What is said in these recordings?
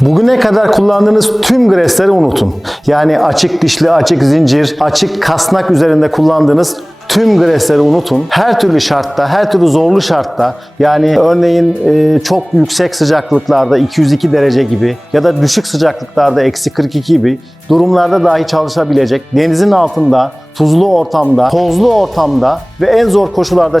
Bugüne kadar kullandığınız tüm gresleri unutun. Yani açık dişli, açık zincir, açık kasnak üzerinde kullandığınız tüm gresleri unutun. Her türlü şartta, her türlü zorlu şartta yani örneğin e, çok yüksek sıcaklıklarda 202 derece gibi ya da düşük sıcaklıklarda eksi 42 gibi durumlarda dahi çalışabilecek denizin altında, tuzlu ortamda, tozlu ortamda ve en zor koşullarda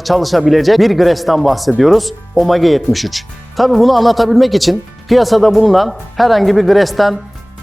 çalışabilecek bir gresten bahsediyoruz. Omega 73. Tabii bunu anlatabilmek için piyasada bulunan herhangi bir gresten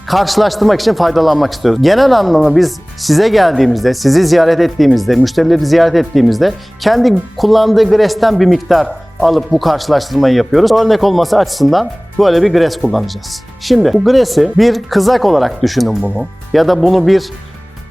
karşılaştırmak için faydalanmak istiyoruz. Genel anlamda biz size geldiğimizde, sizi ziyaret ettiğimizde, müşterileri ziyaret ettiğimizde kendi kullandığı gresten bir miktar alıp bu karşılaştırmayı yapıyoruz. Örnek olması açısından böyle bir gres kullanacağız. Şimdi bu gresi bir kızak olarak düşünün bunu ya da bunu bir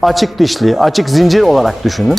açık dişli, açık zincir olarak düşünün.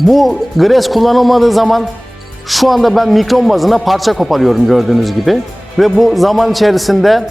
Bu gres kullanılmadığı zaman şu anda ben mikron bazına parça koparıyorum gördüğünüz gibi. Ve bu zaman içerisinde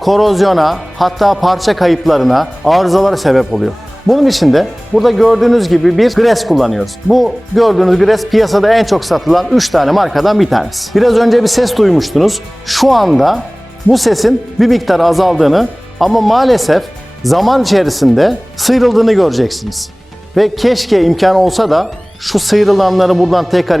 korozyona hatta parça kayıplarına, arızalara sebep oluyor. Bunun için de burada gördüğünüz gibi bir gres kullanıyoruz. Bu gördüğünüz gres piyasada en çok satılan 3 tane markadan bir tanesi. Biraz önce bir ses duymuştunuz. Şu anda bu sesin bir miktar azaldığını ama maalesef zaman içerisinde sıyrıldığını göreceksiniz. Ve keşke imkan olsa da şu sıyrılanları buradan tekrar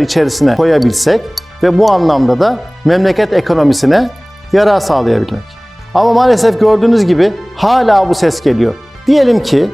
içerisine koyabilsek ve bu anlamda da memleket ekonomisine yarar sağlayabilmek. Ama maalesef gördüğünüz gibi hala bu ses geliyor. Diyelim ki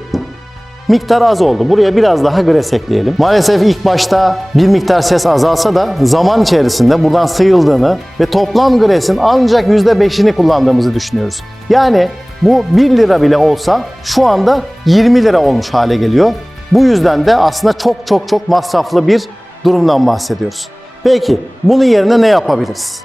miktar az oldu. Buraya biraz daha gres ekleyelim. Maalesef ilk başta bir miktar ses azalsa da zaman içerisinde buradan sıyrıldığını ve toplam gresin ancak %5'ini kullandığımızı düşünüyoruz. Yani bu 1 lira bile olsa şu anda 20 lira olmuş hale geliyor. Bu yüzden de aslında çok çok çok masraflı bir durumdan bahsediyoruz. Peki bunun yerine ne yapabiliriz?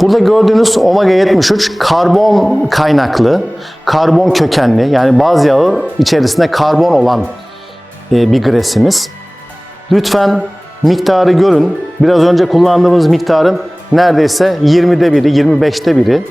Burada gördüğünüz omega 73 karbon kaynaklı, karbon kökenli yani baz yağı içerisinde karbon olan e, bir gresimiz. Lütfen miktarı görün. Biraz önce kullandığımız miktarın neredeyse 20'de biri, 25'te biri.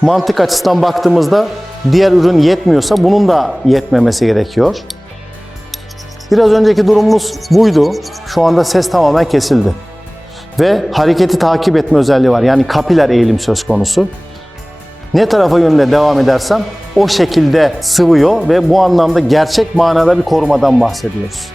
Mantık açısından baktığımızda diğer ürün yetmiyorsa bunun da yetmemesi gerekiyor. Biraz önceki durumumuz buydu. Şu anda ses tamamen kesildi ve hareketi takip etme özelliği var. Yani kapiler eğilim söz konusu. Ne tarafa yönde devam edersem o şekilde sıvıyor ve bu anlamda gerçek manada bir korumadan bahsediyoruz.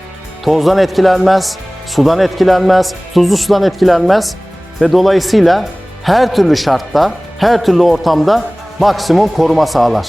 Tozdan etkilenmez, sudan etkilenmez, tuzlu sudan etkilenmez ve dolayısıyla her türlü şartta, her türlü ortamda maksimum koruma sağlar.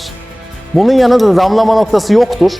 Bunun yanında da damlama noktası yoktur.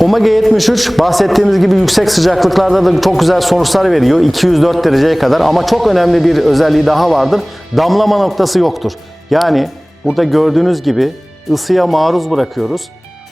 Omega 73 bahsettiğimiz gibi yüksek sıcaklıklarda da çok güzel sonuçlar veriyor. 204 dereceye kadar ama çok önemli bir özelliği daha vardır. Damlama noktası yoktur. Yani burada gördüğünüz gibi ısıya maruz bırakıyoruz.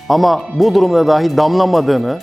Ama bu durumda dahi damlamadığını,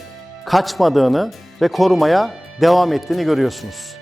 kaçmadığını ve korumaya devam ettiğini görüyorsunuz.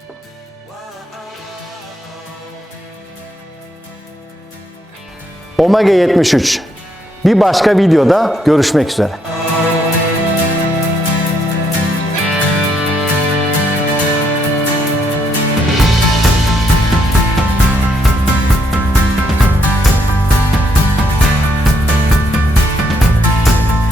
Omega 73. Bir başka videoda görüşmek üzere.